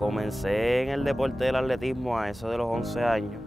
Comencé en el deporte del atletismo a eso de los 11 años,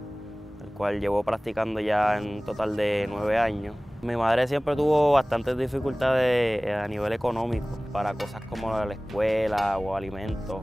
el cual llevo practicando ya en un total de 9 años. Mi madre siempre tuvo bastantes dificultades eh, a nivel económico para cosas como la escuela o alimentos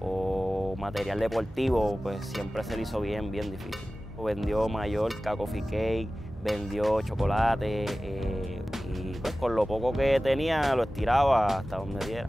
o, material deportivo, pues siempre se le hizo bien, bien difícil. Vendió mayor coffee cake, vendió chocolate eh, y pues con lo poco que tenía lo estiraba hasta donde diera.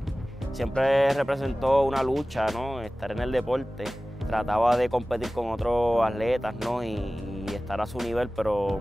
Siempre representó una lucha, ¿no? estar en el deporte. Trataba de competir con otros atletas ¿no? y estar a su nivel, pero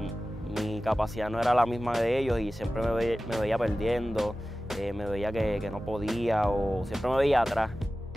mi capacidad no era la misma de ellos y siempre me veía, perdiendo, eh, me veía que, no podía o siempre me veía atrás.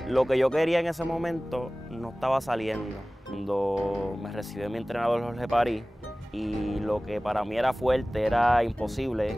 Lo que yo quería en ese momento no estaba saliendo. Cuando me recibió mi entrenador Jorge París y lo que para mí era fuerte era imposible,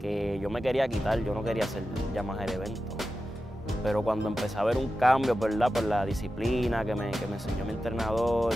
que yo me quería quitar, yo no quería hacer ya más el evento. Pero cuando empecé a ver un cambio, ¿verdad? Por la disciplina que me, que me enseñó mi entrenador,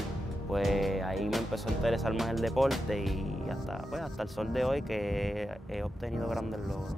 pues ahí me empezó a interesar más el deporte y hasta, pues, hasta el sol de hoy que he obtenido grandes logros.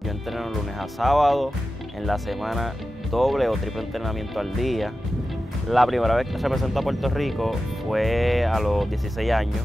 Yo entreno lunes a sábado, en la semana doble o triple entrenamiento al día. La primera vez que represento a Puerto Rico fue a los 16 años,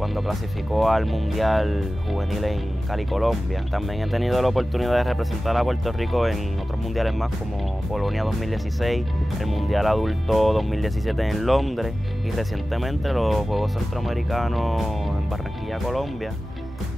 cuando clasificó al Mundial Juvenil en Cali, Colombia. También he tenido la oportunidad de representar a Puerto Rico en otros mundiales más como Polonia 2016, el Mundial Adulto 2017 en Londres y recientemente los Juegos Centroamericanos en Barranquilla, Colombia,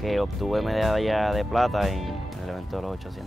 que obtuve medalla de plata en el evento de los 800.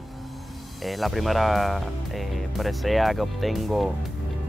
Es la primera eh, presea que obtengo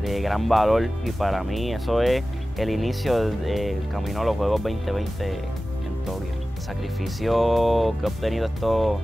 de gran valor y para mí eso es el inicio del camino a los Juegos 2020 en Tokio. El sacrificio que he obtenido estos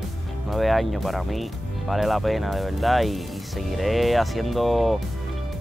nueve años para mí vale la pena de verdad y, seguiré haciendo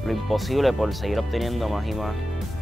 lo imposible por seguir obteniendo más y más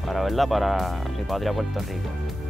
para, ¿verdad? para mi patria Puerto Rico.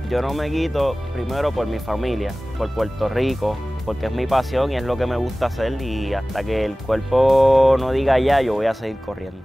Yo no me quito primero por mi familia, por Puerto Rico, porque es mi pasión y es lo que me gusta hacer y hasta que el cuerpo no diga ya, yo voy a seguir corriendo.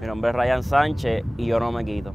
Mi nombre es Ryan Sánchez y yo no me quito.